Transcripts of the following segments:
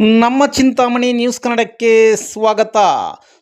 ನಮ್ಮ ಚಿಂತಾಮಣಿ ನ್ಯೂಸ್ ಕನ್ನಡಕ್ಕೆ ಸ್ವಾಗತ.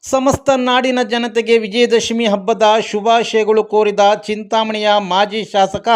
ಸಮಸ್ತ ನಾಡಿನ ಜನತೆಗೆ ವಿಜಯದಶಮಿ ಹಬ್ಬದ ಶುಭಾಶಯಗಳು ಕೋರಿದ ಚಿಂತಾಮಣಿಯ ಮಾಜಿ ಶಾಸಕ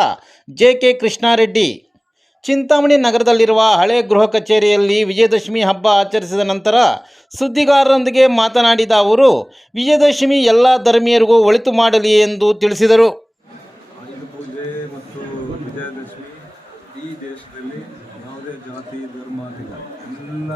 ಜೆ ಕೆ ಕೃಷ್ಣಾರೆಡ್ಡಿ. ಚಿಂತಾಮಣಿ ನಗರದಲ್ಲಿರುವ ಹಳೆ ಗೃಹ ಕಚೇರಿಯಲ್ಲಿ ವಿಜಯದಶಮಿ ಹಬ್ಬ ಆಚರಿಸಿದ ನಂತರ ಸುದ್ದಿಗಾರರೊಂದಿಗೆ ಮಾತನಾಡಿದ ಅವರು, ವಿಜಯದಶಮಿ ಎಲ್ಲ ಧರ್ಮೀಯರಿಗೂ ಒಳಿತು ಮಾಡಲಿ ಎಂದು ತಿಳಿಸಿದರು. ಈ ದೇಶದಲ್ಲಿ ಯಾವುದೇ ಜಾತಿ, ಧರ್ಮ ಅಂತಿಲ್ಲ ಎಲ್ಲ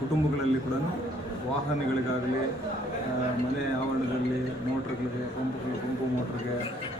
ಕುಟುಂಬಗಳಲ್ಲಿ ಕೂಡ ವಾಹನಗಳಿಗಾಗಲಿ ಮನೆ ಆವರಣದಲ್ಲಿ ಮೋಟ್ರ್ಗಳಿಗೆ, ಪಂಪ್ಗಳು, ಪಂಪು ಮೋಟ್ರಿಗೆ,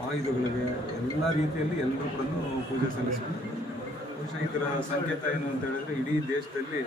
ಆಯುಧಗಳಿಗೆ ಎಲ್ಲ ರೀತಿಯಲ್ಲಿ ಎಲ್ಲರೂ ಕೂಡ ಪೂಜೆ ಸಲ್ಲಿಸ್ಬೇಕು ಬಹುಶಃ ಇದರ ಸಂಕೇತ ಏನು ಅಂತ ಹೇಳಿದ್ರೆ ಇಡೀ ದೇಶದಲ್ಲಿ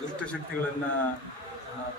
ದುಷ್ಟಶಕ್ತಿಗಳನ್ನು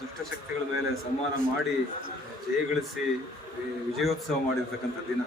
ದುಷ್ಟಶಕ್ತಿಗಳ ಮೇಲೆ ಸಂಹಾರ ಮಾಡಿ ಜಯಗಳಿಸಿ ವಿಜಯೋತ್ಸವ ಮಾಡಿರ್ತಕ್ಕಂಥ ದಿನ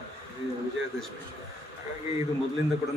ವಿಜಯದಶಮಿ. ಹಾಗಾಗಿ ಇದು ಮೊದಲಿಂದ ಕೂಡ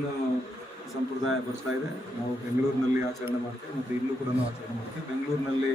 ಸಂಪ್ರದಾಯ ಬರ್ತಾ ಇದೆ. ನಾವು ಬೆಂಗಳೂರಿನಲ್ಲಿ ಆಚರಣೆ ಮಾಡ್ತೀವಿ ಮತ್ತು ಇಲ್ಲೂ ಕೂಡ ಆಚರಣೆ ಮಾಡ್ತೀವಿ. ಬೆಂಗಳೂರಿನಲ್ಲಿ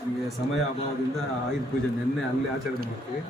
ನಮಗೆ ಸಮಯ ಅಭಾವದಿಂದ ಆಯುಧ ಪೂಜೆ ನಿನ್ನೆ ಅಲ್ಲಿ ಆಚರಣೆ ಮಾಡ್ತೀವಿ.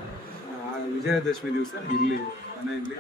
ಆ ವಿಜಯದಶಮಿ ದಿವಸ ಇಲ್ಲಿ, ಮನೆಯಲ್ಲಿ.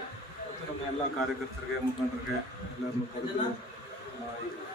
ಮತ್ತು ನಮ್ಮ ಎಲ್ಲ ಕಾರ್ಯಕರ್ತರಿಗೆ, ಮುಖಂಡರಿಗೆ ಎಲ್ಲರನ್ನು ಕರೆದು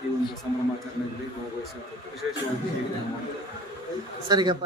ಈ ಒಂದು ಸಂಭ್ರಮಾಚರಣೆಯಲ್ಲಿ ಭಾಗವಹಿಸುವಂಥದ್ದು ವಿಶೇಷವಾಗಿ ಸರಿಗಪ್ಪ.